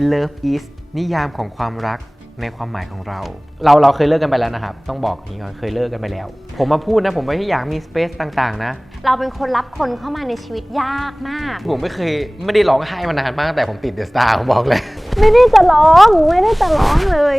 Love is นิยามของความรักในความหมายของเรา เราเราเคยเลิกกันไปแล้วนะครับ ต้องบอกอย่างนี้ก่อนเคยเลิกกันไปแล้ว ผมมาพูดนะผมไม่ได้อยากมีสเปซต่างๆ นะ เราเป็นคนรับคนเข้ามาในชีวิตยากมาก ผมไม่เคยไม่ได้ร้องไห้มานานมากตั้งแต่ผมติดเดอะสตาร์ผมบอกเลย ไม่ได้จะร้องไม่ได้จะร้องเลย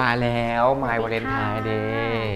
มาแล้ว My Valentine Day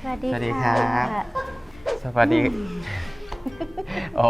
สวัสดีสวัสดีค่ะครับ สวัสดี โอ้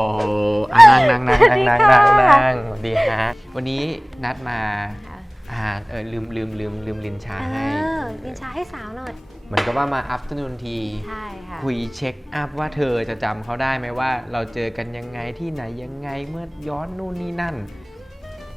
อะนั่งนั่งนั่งนั่งนั่งนั่งนั่งสวัสดีฮะ วันนี้นัดมาค่ะอ่าเออลืมลืมลืมลืมลินชาเอให้อกินชาให้สาวหน่อย เหมือนกับว่ามาอัพตนูนที ใช่ค่ะ คุยเช็คอัพว่าเธอจะจำเขาได้ไหมว่า เราเจอกันยังไงที่ไหนยังไงเมื่อย้อนนู่นนี่นั่น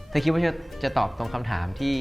เธอคิดว่าเธอจะตอบตรงคำถามที่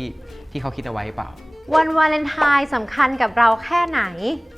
ที่เขาคิดเอาไว้เปล่า วันวาเลนไทน์สำคัญกับเราแค่ไหน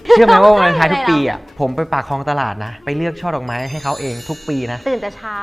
เชื่อไหมว่าวันวาเลนไทน์ทุกอะไรหรอปีอะผมไปปากคลองตลาดนะ ไปเลือกช่อดอกไม้ให้เขาเองทุกปีนะ ตื่นแต่เช้า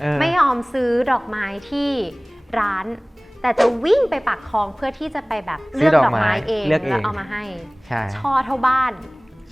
เออ ไม่ยอมซื้อดอกไม้ที่ร้าน แต่จะวิ่งไปปากคลองเพื่อที่จะไปแบบเลือกดอกไม้เองเลือกเอแล้วงเอามาให้ ใช่ ช่อเท่าบ้าน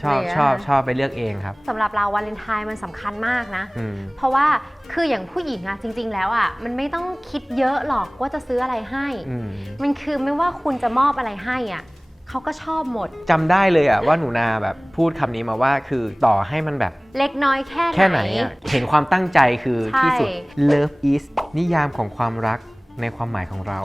ชอบเลยอะชอบชอบไปเลือกเองครับสำหรับเราวาเลนไทน์มันสำคัญมากนะอืมเพราะว่าคืออย่างผู้หญิงอะจริง ๆ แล้วอะมันไม่ต้องคิดเยอะหรอกว่าจะซื้ออะไรให้อืมมันคือไม่ว่าคุณจะมอบอะไรให้อะเขาก็ชอบหมดจำได้เลยอะว่าหนูนาแบบพูดคำนี้มาว่าคือต่อให้มันแบบ เล็กน้อยแค่ไหนแค่ไหนอะเห็นความตั้งใจคือใช่ที่สุด Love is นิยามของความรัก ในความหมายของเรา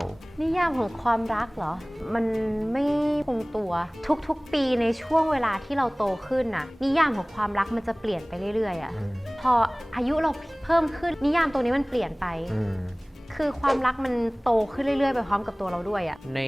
นิยามของความรักเหรอ มันไม่คงตัวทุกๆ ปีในช่วงเวลาที่เราโตขึ้นน่ะ นิยามของความรักมันจะเปลี่ยนไปเรื่อยๆอะอืมพออายุเราเพิ่มขึ้นนิยามตัวนี้มันเปลี่ยนไป อืมคือความรักมันโตขึ้นเรื่อยๆ ไปพร้อมกับตัวเราด้วยอะใน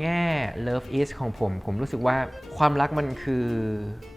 แง่ Love is ของผม ผมรู้สึกว่าความรักมันคือ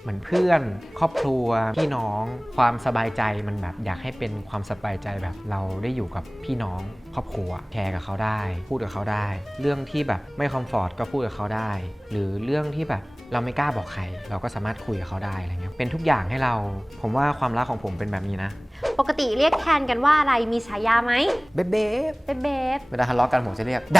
เหมือนเพื่อน ครอบครัว พี่น้อง ความสบายใจมันแบบอยากให้เป็นความสบายใจแบบเราได้อยู่กับพี่น้อง ครอบครัวแชร์กับเขาได้ พูดกับเขาได้ เรื่องที่แบบไม่คอมฟอร์ตก็พูดกับเขาได้ หรือเรื่องที่แบบเราไม่กล้าบอกใคร เราก็สามารถคุยกับเขาได้อะไรเงี้ยเป็นทุกอย่างให้เรา ผมว่าความรักของผมเป็นแบบนี้นะ ปกติเรียกแทนกันว่าอะไรมีฉายาไหมเบ๊เบ๊เบเบฟเวลาทะเลาะกันผมจะเรียก ด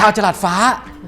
าวจรัสฟ้า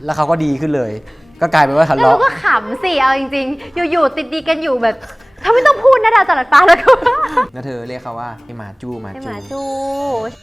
แล้วเขาก็ดีขึ้นเลย ก็กลายเป็นว่าทะแล้วเราเลาะก็ขำสิเอาจริงๆ อยู่ๆติดดีกันอยู่แบบ ถ้าไม่ต้องพูดนะดาวจรัสฟ้าแล้วก็แล้วเธอเรียกเขาว่าไอหมาจูหมาไอหจูมาจู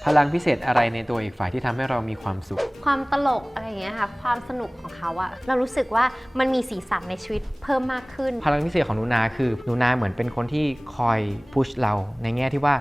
พลังพิเศษอะไรในตัวอีกฝ่ายที่ทำให้เรามีความสุข ความตลกอะไรอย่างเงี้ยค่ะ ความสนุกของเขาอะเรารู้สึกว่ามันมีสีสันในชีวิตเพิ่มมากขึ้น พลังพิเศษของหนูนาคือหนูนาเหมือนเป็นคนที่คอยพุชเราในแง่ที่ว่า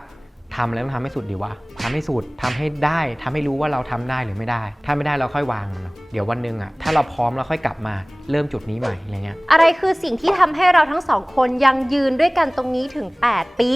ทำแล้วต้องทำให้สุดดีวะทำให้สุดทำให้ได้ทำให้รู้ว่าเราทำได้หรือไม่ได้ ถ้าไม่ได้เราค่อยวางมันเนอะเดี๋ยววันหนึ่งอะถ้าเราพร้อมเราค่อยกลับมาเริ่มจุดนี้ใหม่อะไรเงี้ย อะไรคือสิ่งที่ทำให้เราทั้งสองคนยังยืนด้วยกันตรงนี้ถึง 8 ปี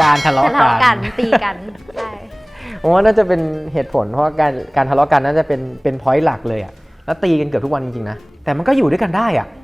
การทะเลาะทะเลาะกักันนตีกันใช่ผมว่าน่าจะเป็นเหตุผลเพราะว่าการการทะเลาะกันน่าจะเป็นเป็นพอยต์หลักเลยอะแล้วตีกันเกือบทุกวันจริงๆนะแต่มันก็อยู่ด้วยกันได้อะอืม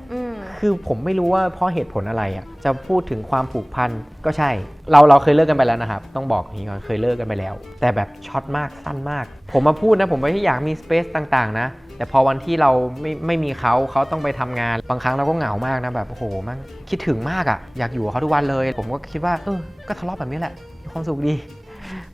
คือผมไม่รู้ว่าเพราะเหตุผลอะไรอะ่ะจะพูดถึงความผูกพันก็ใช่ เราเราเคยเลิกกันไปแล้วนะครับ ต้องบอกอย่างนี้ก่อนเคยเลิกกันไปแล้ว แต่แบบช็อตมากสั้นมาก ผมมาพูดนะผมไม่ได้อยากมีสเปซต่างๆ นะแต่พอวันที่เราไม่ไม่มีเขาเขาต้องไปทำงานบางครั้งเราก็เหงามากนะแบบโอ้โหมันคิดถึงมากอะ่ะอยากอยู่กับเขาทุกวันเลย ผมก็คิดว่าเออก็ทะเลาะแบบนี้แหละมีความสุขดี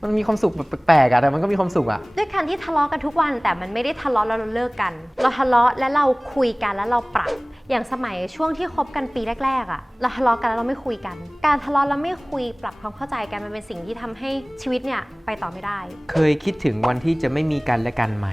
มันมีความสุขแบบแปลกๆอะแต่มันก็มีความสุขอะด้วยการที่ทะเลาะกันทุกวันแต่มันไม่ได้ทะเลาะแล้วเราเลิกกัน เราทะเลาะและเราคุยกันแล้วเราปรับ อย่างสมัยช่วงที่คบกันปีแรกๆอะ่ะเราทะเลาะกันแล้วเราไม่คุยกัน การทะเลาะแล้วไม่คุยปรับความเข้าใจกันมันเป็นสิ่งที่ทำให้ชีวิตเนี่ยไปต่อไม่ได้ เคยคิดถึงวันที่จะไม่มีกันและกันไหม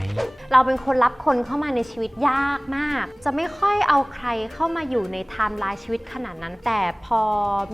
เราเป็นคนรับคนเข้ามาในชีวิตยากมาก จะไม่ค่อยเอาใครเข้ามาอยู่ในไทม์ไลน์ชีวิตขนาดนั้น แต่พอ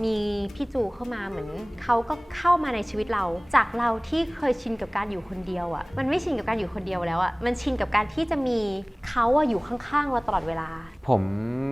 มีพี่จูเข้ามาเหมือนเขาก็เข้ามาในชีวิตเรา จากเราที่เคยชินกับการอยู่คนเดียวอะ่ะ มันไม่ชินกับการอยู่คนเดียวแล้วอะ่ะมันชินกับการที่จะมีเขาอะอยู่ข้างๆเราตลอดเวลา ผม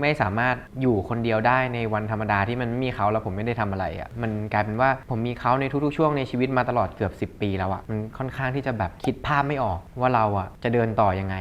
ไม่สามารถอยู่คนเดียวได้ในวันธรรมดาที่มันไม่มีเขาแล้วผมไม่ได้ทำอะไรอะ่ะมันกลายเป็นว่าผมมีเขาในทุกๆ ช่วงในชีวิตมาตลอดเกือบ 10 ปีแล้วอะ่ะมันค่อนข้างที่จะแบบคิดภาพไม่ออกว่าเราอะ่ะจะเดินต่อยังไง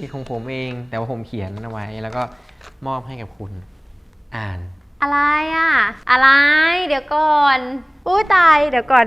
นี่ของผมเอง แต่ว่าผมเขียนเอาไว้ แล้วก็มอบให้กับคุณอ่าน อะไรอะอะไร เดี๋ยวก่อนอุ้ตาย เดี๋ยวก่อน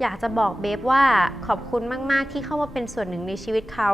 อยากจะบอกเบฟว่าขอบคุณมาก ๆ ที่เข้ามาเป็นส่วนหนึ่งในชีวิตเขา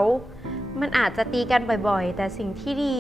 มันอาจจะตีกันบ่อยๆ แต่สิ่งที่ดี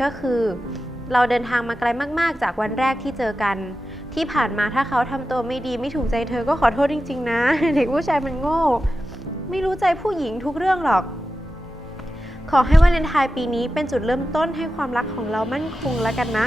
ก็คือเราเดินทางมาไกลมากๆ จากวันแรกที่เจอกัน ที่ผ่านมาถ้าเขาทำตัวไม่ดีไม่ถูกใจเธอก็ขอโทษจริง ๆ นะ เด็กผู้ชายมันโง่ ไม่รู้ใจผู้หญิงทุกเรื่องหรอก ขอให้วาเลนไทน์ปีนี้เป็นจุดเริ่มต้นให้ความรักของเรามั่นคงแล้วกันนะ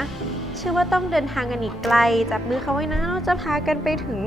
เชื่อว่าต้องเดินทางกันอีกไกล จับมือเขาไว้นะเราจะพากันไปถึง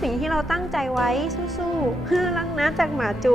สิ่งที่เราตั้งใจไว้สู้ๆรักนะจากหมาจู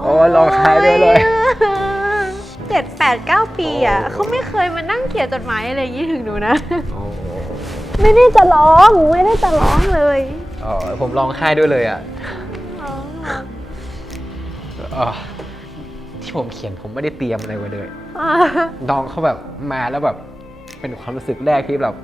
โอ้ยร้องไห้ด้วยเลยเจ็ดแปดเก้าปีอะโอ้เขาไม่เคยมานั่งเขียนจดหมายอะไรอย่างนี้ถึงหนูนะโอ้ไม่ได้จะร้องไม่ได้จะร้องเลยอ๋อผมร้องไห้ด้วยเลยอะร้องร้องอ๋อที่ผมเขียนผมไม่ได้เตรียมอะไรไว้เลยอ่าน้องเขาแบบมาแล้วแบบ เป็นความรู้สึกแรกที่แบบ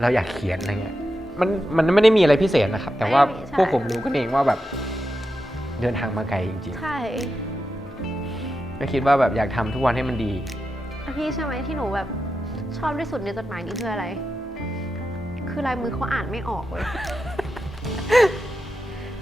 เราอยากเขียนอะไรเงี้ยมันมันไม่ได้มีอะไรพิเศษนะครับ แต่ว่าพวกผมรู้กันเองว่าแบบ เดินทางมาไกลจริงใช่ๆก็คิดว่าแบบอยากทำทุกวันให้มันดี แล้วพี่ใช่ไหมที่หนูแบบชอบที่สุดในจดหมายนี้คืออะไร คือลายมือเขาอ่านไม่ออกเลย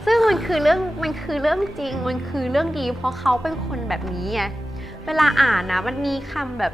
ซึ่งมันคือเรื่องมันคือเรื่องจริง มันคือเรื่องดี เพราะเขาเป็นคนแบบนี้ไง เวลาอ่านนะมันมีคำแบบ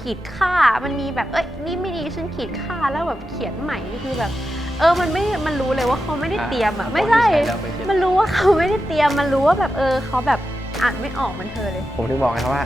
ขีดค่า มันมีแบบเอ้ยนี่ไม่ดีฉันขีดค่าแล้วแบบเขียนใหม่นี่คือแบบ เออมันไม่มันรู้เลยว่าเขาไม่ได้เตรียมอะอะไม่ใช่ตอนที่ใช้แล้วไม่ใช่มันรู้ว่าเขาไม่ได้เตรียมมันรู้ว่าแบบเออเขาแบบอ่านไม่ออกมันเธอเลย ผมถึงบอกไงครับว่า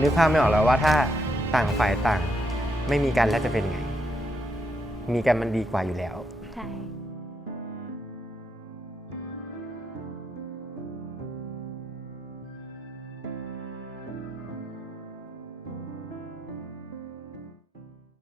นึกภาพไม่ออกแล้วว่าถ้าต่างฝ่ายต่าง ไม่มีกันแล้วจะเป็นไง มีกันมันดีกว่าอยู่แล้ว ใช่